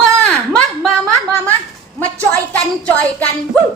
มา มา มา มา มา มา มาจอยกันจอยกันวู้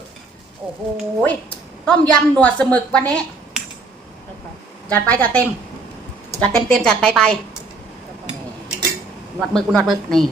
โอ้โหต้มยำหนวดสมึกวันนี้ จัดไปจัดเต็ม จัดเต็มเต็มจัดไปไปหนวดมึกหนวดมึกนี่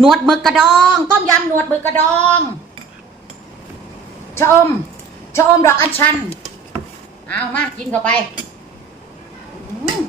หนวดมึกกระดอง ต้มยำหนวดมึกกระดองชะอมชะอมดอกอัญชัน เอามากินเข้าไปอืม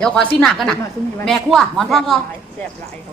เดี๋ยวขอซิมหนักกันนะแม่ครัวหมอนทองเขาแซ่บหลายเขา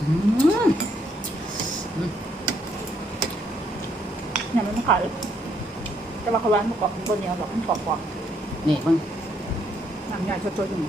อืมเนี่ยมันไม่ขายแต่ว่าเขาร้านมันกรอบบนเหนียวหรอกมันกรอบกรอบนี่มึงหนังใหญ่ชดๆอยู่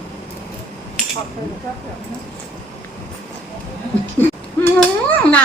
กรอบเลยชอบแบบนี้อืมน้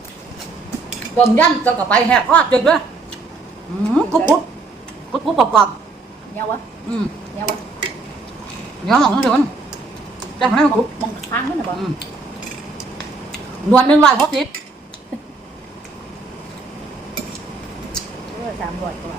ำต้มยำจะกับไปแหบคอจุดเลยอืมกรุบกรุบกรุบกรุบกรอบกรอบเนี้ยวะอืมเนี้ยวะ เนื้อหอมทั้งเดือนได้ไหมกรุบมองค้างมันหรอบ่อืมนวลหนึ่งร้อยหกสิบเออสามร้อยกว่า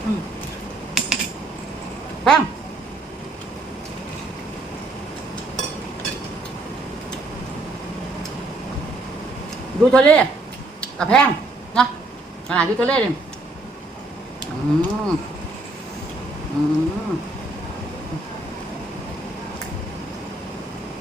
แป้งดูทะเลกับแพงนะขนาดดูทะเลเลยอืมอืม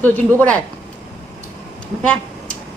ตัวจริงดูก็ได้มันแพง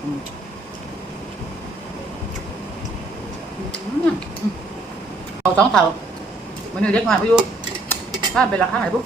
อืมอืมเอาสองเท่ามันนี่เล็กหน่อยไปอยู่ถ้าเป็นราคาไหนปุ๊บ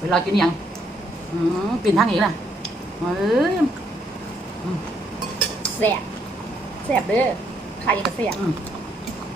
เวลากินอหยังอืมปีนทางนี้นะเอ้ยแซ่บแซ่บเด้อไข่ก็แซ่บ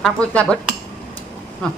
ทางพุทธเบิดอะ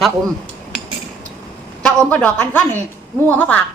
ชาอมชาอมก็ดอกอันสั้นนี่มั่วมาฝาก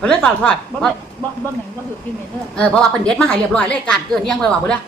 ก็เลยฝากทอดบ่เพราะบ่บ่หนังบ่ถือกินเนื้อเออเพราะว่าเป็นเด็ดมาให้เรียบร้อยเลยการเกินยังไปว่าไปเลย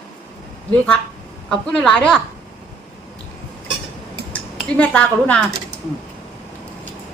ดีครับขอบคุณหลายๆเด้อที่เมตตากรุณาอืม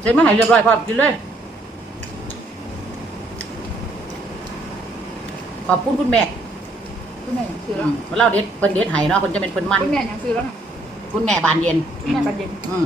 เสร็จมาให้เรียบร้อยพร้อมกินเลย ขอบคุณคุณแม่คุณแม่ยังซื้ออืแล้วมเล่าเด็ดเพิ่นเด็ดไห้เนาะเพิ่นจะเป็นเพิ่นมัน คุณแม่ยังซื้อแล้วนะคุณแม่บานเย็นคุณแม่กันเย็นอืม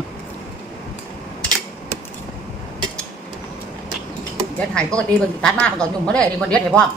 เด็ดไห้ปกติเพิ่นตัดมาเพิ่นก็ยุ่มมาเลยนี่เพิ่นเด็ดให้พร้อม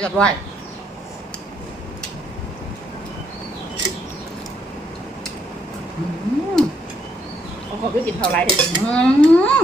เรียบร้อยอืมเขาก็กินข้าวไรเด้ออืม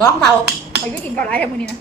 สองเท่าเขาก็กินข้าวไรทั้งมื้อนี้นะ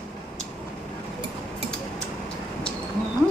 อืม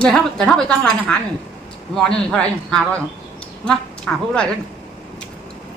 เนี่ยถ้าแต่ถ้าไปตั้งร้านอาหารนี่หมอนี่เท่าไหร่ห้าร้อยนะห้าหกร้อยเลย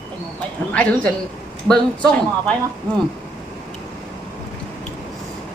ไปหมอไปหมายถึงเส้น เบิ้งส่งหมอไปเนาะอืม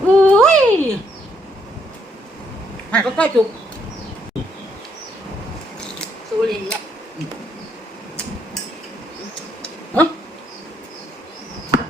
อุ้ยให้ก็ใกล้จุกซูรีแล้ว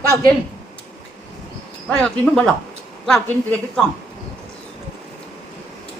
กล้าวกินไม่เอากินมันบ่หรอกกล้าวกินจะได้ปิดกล่อง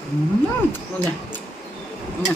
อืมนู่นไงนู่นไง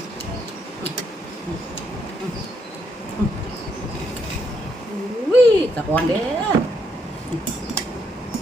อุ้ยตะกอนเด้อ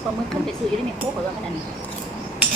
พอมึงขึ้นไปซื้อได้ไหมโคกเบอร์ขนาดนี้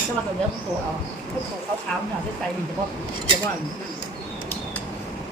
จะมาตัวเยอะตัวเอาให้ตัวเขาขาวๆเนี่ยจะใส่เฉพาะเฉพาะ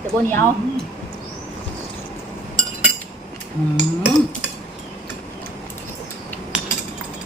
แต่บนเหนียวอืม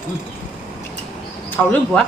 อืมเขาลืมหัว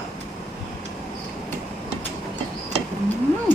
อืม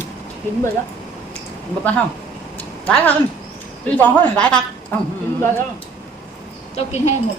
กินเลยแล้วบมาเฮาหลายครับกินสองคนหลายครับอืมกินเลยแล้ว เจ้ากินให้หมด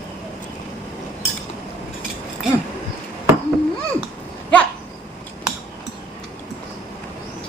อืมยัด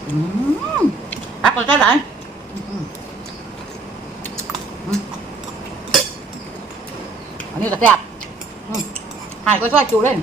อืมตักไปได้ไหนอืมอืมอันนี้ก็แซ่บอืมหายก็ช่วยจูเล่น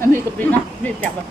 อันนี้ก็เป็นนะนี่จับแบบ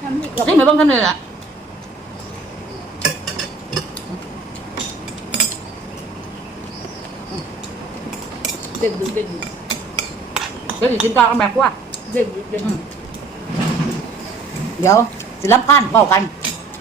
ทำนี่ก็นี่ไม่บ้างทำเลยอะ เด่นดูเด่นเดี๋ยวสิกินต่อกันแบบว่าเด่นเด่นเดี๋ยวสิรับพันเบากัน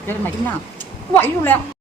เจอกันใหม่ที่หน้าไหวอยู่แล้ว